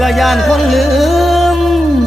ละยานคนลืม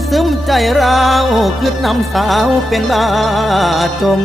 ซึมใจเราคืดนำสาวเป็นบาจม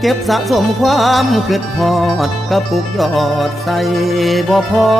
เก็บสะสมความคืดหอดกระปุกยอดใส่บ่พอ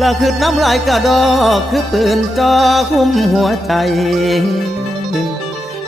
ละคืดน้ำลายกระดอกคือปืนจอคุ้มหัวใจ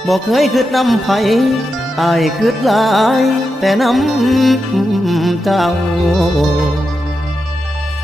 บอกเคยคืดน้ำไผ่อายคืดหลาย แต่น้ำเจ้า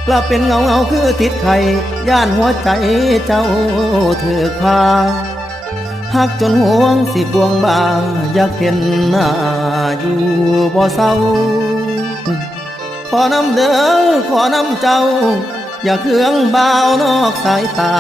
กลับเป็นเงาเงาคือติดไข่ย่านหัวใจเจ้าเถือพาหักจนห่วงสิบวงบาอยากเห็นหน้าอยู่บ่เศร้า ขอนำเด้อขอนำเจ้า อย่าเครื่องบ่าวนอกสายตา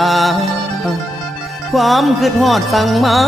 ความคืดหอดสั่งมา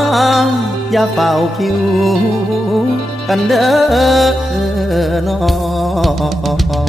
อย่าเป่าคิว กันเด้อน้อ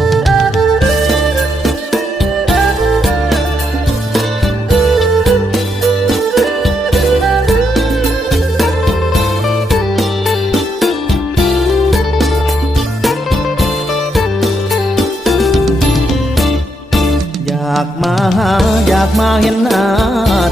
ากมาหาอยากมาเห็นหน้า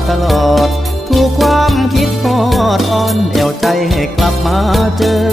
ตลอดทุกความคิดทอดอ่อนเอวใจให้กลับมาเจอ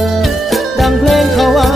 ดังเพลงเขาว่า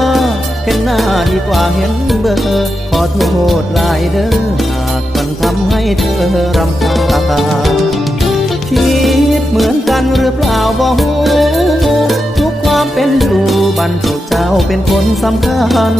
เห็นหน้าดีกว่าเห็นเบอร์ขอโทษหลายเด้อหากมันทำให้เธอรำคาญคิดเหมือนกันหรือเปล่าบ่ฮู้ บรรจุเจ้าเป็นคนสำคัญ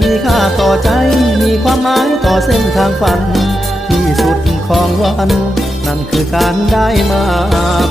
มีค่าต่อใจ มีความหมายต่อเส้นทางฝัน ที่สุดของวัน นั่นคือการได้มา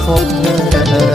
พบเธอ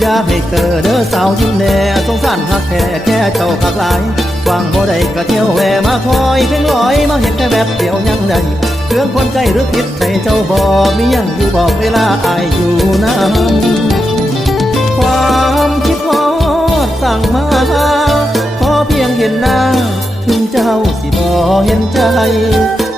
อยากให้เกิดเด้อสาวยิ้มแน่สงสารหักแค่แค่เจ้าขักหลายวางบ่ได้ก็เที่ยวแหวมาคอยเพียงลอยมาเห็นแค่แบบเดียวยังได้เครื่องคนใจหรือผิดใจเจ้าบอกมียังอยู่บอกเวลาอายอยู่นั้น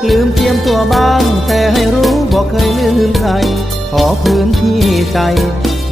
ลืมเตรียมตัวบ้าง แต่ให้รู้บอกเคยลืมใคร ขอพื้นที่ใจ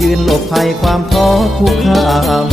ยืนหลบภัยความท้อทุกข้าม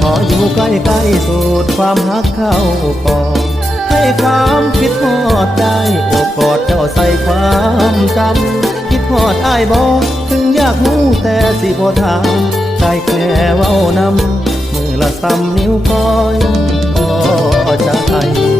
ขออยู่ใกล้ๆสูดความฮักเข้าปอดให้ความคิดฮอดได้โอบกอดเจ้าใส่ความจำคิดฮอดอ้ายบอกถึงอยากรู้แต่สิบ่ถามได้แค่เว้านำมือละซ้ำนิ้วก้อยก็จะให้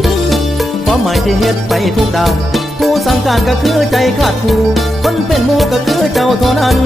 ความหมายที่เฮ็ดไปทุกดาวผู้สั่งการก็คือใจขาดผู้คนเป็นหมูก็คือเจ้าเท่านั้น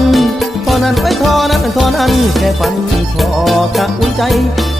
เท่านั้นไว้ท่านั้นเท่านั้นแค่ฝันพอกะอุ่นใจ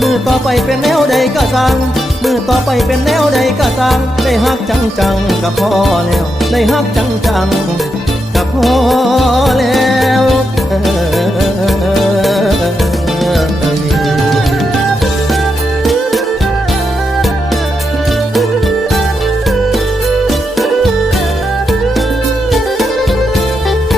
มือต่อไปเป็นแนวใดก็สั่งมือต่อไปเป็นแนวใดก็สั่งได้ฮักจังจังก็พอแล้ว ได้ฮักจังจังก็พอแล้ว